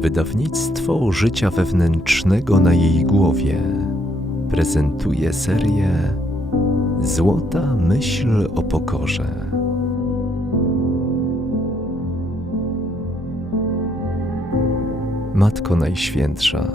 Wydawnictwo życia wewnętrznego na jej głowie prezentuje serię Złota myśl o pokorze. Matko Najświętsza,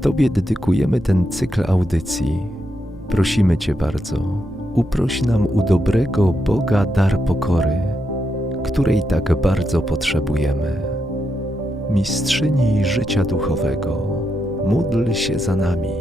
Tobie dedykujemy ten cykl audycji. Prosimy Cię bardzo, uproś nam u dobrego Boga dar pokory, której tak bardzo potrzebujemy. Mistrzyni życia duchowego, módl się za nami.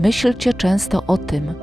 Myślcie często o tym,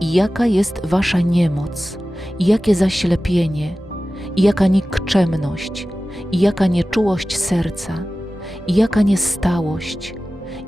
jaka jest wasza niemoc, jakie zaślepienie, jaka nikczemność, jaka nieczułość serca, jaka niestałość,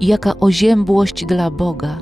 jaka oziębłość dla Boga,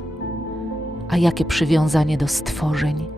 a jakie przywiązanie do stworzeń,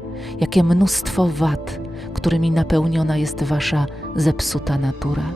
jakie mnóstwo wad, którymi napełniona jest wasza zepsuta natura.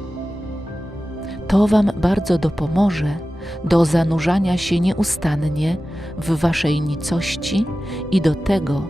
To wam bardzo dopomoże do zanurzania się nieustannie w waszej nicości i do tego,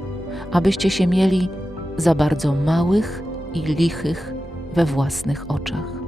abyście się mieli za bardzo małych i lichych we własnych oczach.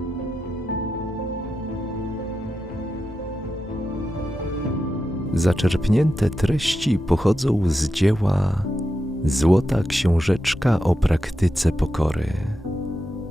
Zaczerpnięte treści pochodzą z dzieła Złota Książeczka o praktyce pokory.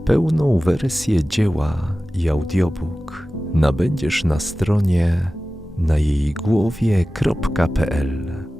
Pełną wersję dzieła i audiobook nabędziesz na stronie na jej głowie.pl.